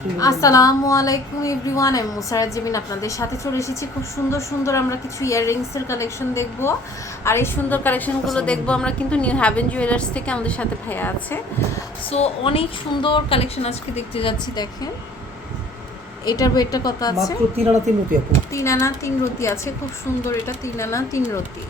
আসসালামু আলাইকুম এভরিওয়ান আমি মুসারাত জেমিন আপনাদের সাথে চলে এসেছি। খুব সুন্দর সুন্দর আমরা কিছু ইয়াররিংসের কালেকশন দেখব। আর এই সুন্দর কালেকশনগুলো দেখব আমরা কিন্তু নিউ হ্যাভেন জুয়েলার্স থেকে আমাদের সাথে ভাইয়া আছে। সো অনেক সুন্দর কালেকশন আজকে দেখতে যাচ্ছি দেখেন। এটার ওয়েটটা কত আছে? মাত্র তিন আনা তিন রুটি আপু। তিন আনা তিন রতি আছে খুব সুন্দর এটা তিন আনা তিন রতি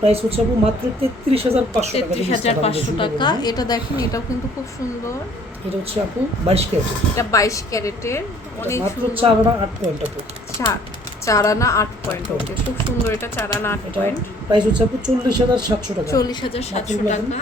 প্রাইস হচ্ছে আপু মাত্র তেত্রিশ হাজার পাঁচশো টাকা। তেত্রিশ হাজার পাঁচশো টাকা। এটা দেখেন এটাও কিন্তু খুব সুন্দর। এটা হচ্ছে আপু বাইশ ক্যারেট। এটা বাইশ ক্যারেটের অনেক মাত্র চার আনা আট পয়েন্ট আপু। চার চার আনা আট পয়েন্ট ওকে খুব সুন্দর এটা চার আনা আট পয়েন্ট। প্রাইস হচ্ছে আপু চল্লিশ হাজার সাতশো টাকা। চল্লিশ হাজার সাতশো টাকা।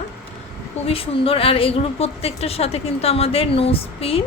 খুবই সুন্দর আর এগুলোর প্রত্যেকটার সাথে কিন্তু আমাদের নো স্পিন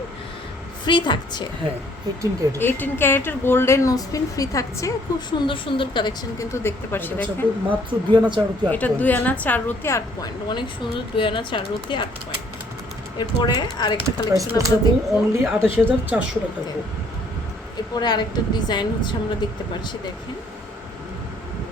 ফ্রি থাকছে। হ্যাঁ এইটিন ক্যারেটের গোল্ডেন নো স্পিন ফ্রি থাকছে। খুব সুন্দর সুন্দর কালেকশন কিন্তু দেখতে পাচ্ছি দেখেন। মাত্র দুই আনা চার আট এটা দুই আনা চার রতি আট পয়েন্ট অনেক সুন্দর দুই আনা চার রতি আট পয়েন্ট। এরপরে আরেকটা কালেকশন আমরা দেখব। অনলি আঠাশ হাজার চারশো টাকা আপু এরপরে আরেকটা ডিজাইন হচ্ছে আমরা দেখতে পাচ্ছি দেখেন।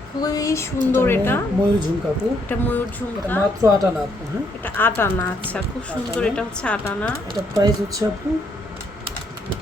খুবই সুন্দর এটা। ময়ূর ঝুমকা আপু এটা ময়ূর ঝুমকা মাত্র আট আনা আপু হ্যাঁ? এটা আট আনা আচ্ছা খুব সুন্দর এটা হচ্ছে আট আনা এটা প্রাইস হচ্ছে আপু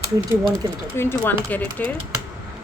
twenty one carat twenty one ক্যারেটের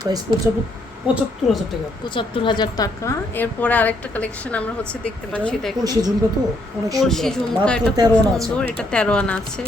প্রাইস পড়ছে আপু পঁচাত্তর হাজার টাকা। পঁচাত্তর হাজার টাকা। এরপরে আরেকটা কালেকশন আমরা হচ্ছে দেখতে পাচ্ছি এটা কলসি ঝুমকা তো? অনেক কলসি ঝুমকা এটা তেরো আনা সুন্দর এটা তেরো আনা আছে।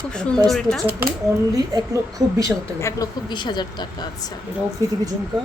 খুব সুন্দর এটা। অনলি এক লক্ষ বিশ হাজার টাকা। এক লক্ষ বিশ হাজার টাকা আচ্ছা এটাও পৃথিবী ঝুমকা।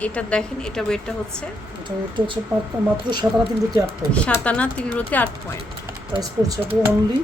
এটা দেখেন এটা ওয়েটটা হচ্ছে এটা ওটা হচ্ছে মাত্র- সাত আনা তিন রুটি আট পয়েন্ট সাত আনা তিন আট পয়েন্ট প্রাইস পড়ছে অনলি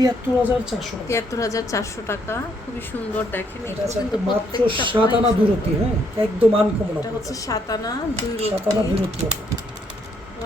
তিয়াত্তর হাজার চারশো তিয়াত্তর হাজার চারশো টাকা। খুবই সুন্দর দেখেন এটা কিন্তু মাত্র সাত আনা দুই হ্যাঁ একদম আনকমন এটা হচ্ছে সাত আনা দুই সাত আনা রুটি আপু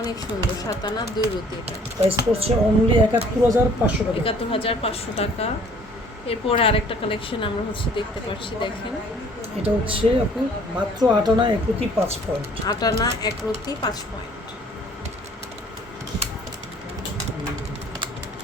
অনেক সুন্দর সাত আনা দুই রতি এটা। প্রাইস পড়ছে অনলি একাত্তর হাজার পাঁচশো টাকা। একাত্তর হাজার পাঁচশো টাকা। এরপরে আরেকটা কালেকশন আমরা হচ্ছে দেখতে পাচ্ছি দেখেন। এটা হচ্ছে আপু মাত্র আট আনা এক পাঁচ পয়েন্ট আট আনা এক রতি পাঁচ পয়েন্ট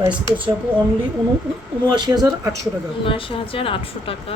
প্রাইস পড়ছে আপু অনলি উনআশি হাজার আটশো টাকা। উনআশি হাজার আটশো টাকা।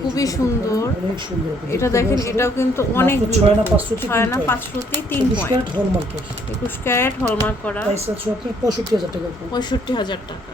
খুবই সুন্দর। অনেক সুন্দর এটা দেখেন এটাও কিন্তু অনেক ছয় না পাঁচশো ছয় না আনা point। পাঁচ রতি তিন পয়েন্ট। ক্যারেট হলমার্কের একুশ ক্যারেট হলমার্ক করা। প্রাইস আছে আপনার পঁয়ষট্টি হাজার টাকা পঁয়ষট্টি হাজার টাকা।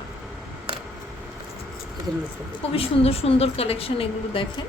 খুবই সুন্দর সুন্দর কালেকশন এগুলো দেখেন।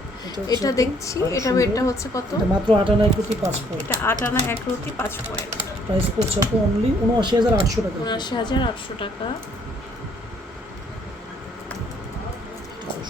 এটা দেখছি এটা এটা হচ্ছে কত? এটা মাত্র আট আনা এক রুটি পাঁচ পয়েন্ট। এটা আট আনা এক রতি পাঁচ পয়েন্ট। প্রাইস পড়ছে আপু অনলি উনআশি হাজার আটশো টাকা। উনআশি হাজার আটশো টাকা।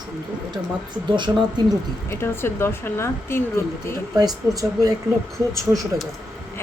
সুন্দর। এটা মাত্র দশ আনা তিন রুটি। এটা হচ্ছে দশ আনা তিন রতি এটা প্রাইস পড়ছে আপু এক লক্ষ ছয়শো টাকা।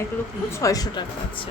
এক লক্ষ ছয়শো টাকা আছে।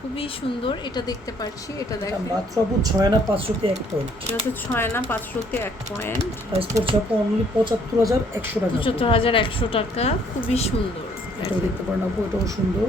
খুবই সুন্দর এটা দেখতে পাচ্ছি এটা এটা দেখেন। মাত্র আপু ছয় আনা পাঁচ রুটি এক পয়েন্ট এটা হচ্ছে ছয় আনা পাঁচ রতি এক পয়েন্ট প্রাইস পড়ছে আপু অনলি পঁচাত্তর হাজার একশো টাকা আপু। পঁচাত্তর হাজার একশো টাকা খুবই সুন্দর। এটাও দেখতে পারেন আপু এটাও সুন্দর।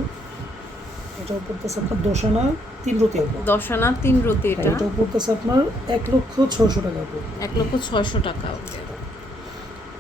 এটাও পড়তেছে আপনার দশ আনা তিন রুটি আপু। দশ আনা তিন রতি এটা। এটাও পড়তেছে আপনার এক লক্ষ ছয়শো টাকা আপু। এক লক্ষ ছয়শো টাকা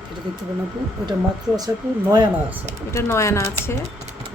এটা দেখতে পারেন আপু ওইটা মাত্র আছে আপু নয় আনা আছে। এটা নয় আনা আছে।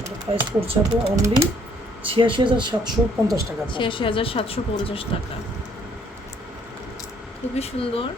এটা প্রাইস পড়ছে আপু অনলি ছিয়াশি হাজার সাতশো পঞ্চাশ টাকা ছিয়াশি হাজার সাতশো পঞ্চাশ টাকা। খুবই সুন্দর।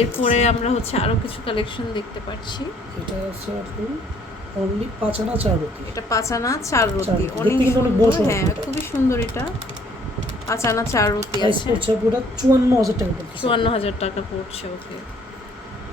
এরপরে আমরা হচ্ছে আরও কিছু কালেকশন দেখতে পাচ্ছি। এটা আছে আপু অনলি পাঁচ আনা চার রুটি। এটা পাঁচ আনা চার রতি। অনেক সুন্দর। হ্যাঁ খুবই সুন্দর এটা। পাঁচ আনা চার প্রাইস আছে। পড়ছে চুয়ান্ন হাজার টাকা পড়তেছে চুয়ান্ন হাজার টাকা পড়ছে ওকে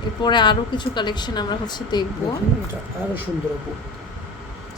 এরপরে আরও কিছু কালেকশন আমরা হচ্ছে দেখব। এটা আরও সুন্দর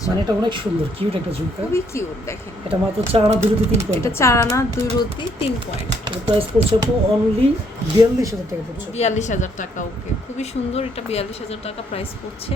মানে এটা অনেক সুন্দর কিউট একটা ঝুমকা। খুবই কিউট দেখেন। এটা মাত্র চার আনা দুই রুটি তিন পয়েন্ট এটা চার আনা দুই রতি তিন পয়েন্ট প্রাইস পড়ছে আপু অনলি বিয়াল্লিশ হাজার টাকা পড়ছে। বিয়াল্লিশ হাজার টাকা ওকে খুবই সুন্দর এটা বিয়াল্লিশ হাজার টাকা প্রাইস পড়ছে।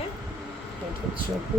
হচ্ছে আপু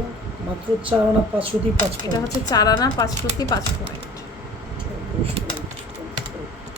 মাত্র চার আনা পাঁচ রুটি পাঁচ এটা হচ্ছে চার আনা পাঁচ প্রতি পাঁচ পয়েন্ট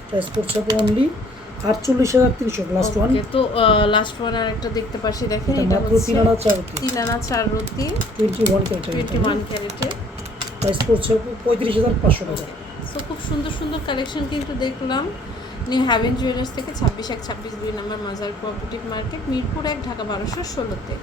প্রাইস পড়ছে আপু অনলি আটচল্লিশ হাজার তিনশো লাস্ট ওয়ান তো লাস্ট ওয়ান আর একটা দেখতে পাচ্ছি দেখেন এটা এটা হচ্ছে তিন আনা চার রুটি। তিন আনা চার রতি twenty one character twenty one ক্যারেটে। প্রাইস পড়ছে পঁয়ত্রিশ হাজার পাঁচশো টাকা। সো খুব সুন্দর সুন্দর কালেকশন কিন্তু দেখলাম। নিউ হ্যাভেন জুয়েলার্স থেকে ছাব্বিশ এক ছাব্বিশ দুই নাম্বার মাজার কোঅপারেটিভ মার্কেট মিরপুর এক ঢাকা বারোশো ষোলোতে।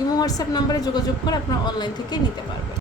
ইমো হোয়াটসঅ্যাপ নাম্বারে যোগাযোগ করে আপনারা অনলাইন থেকে নিতে পারবেন।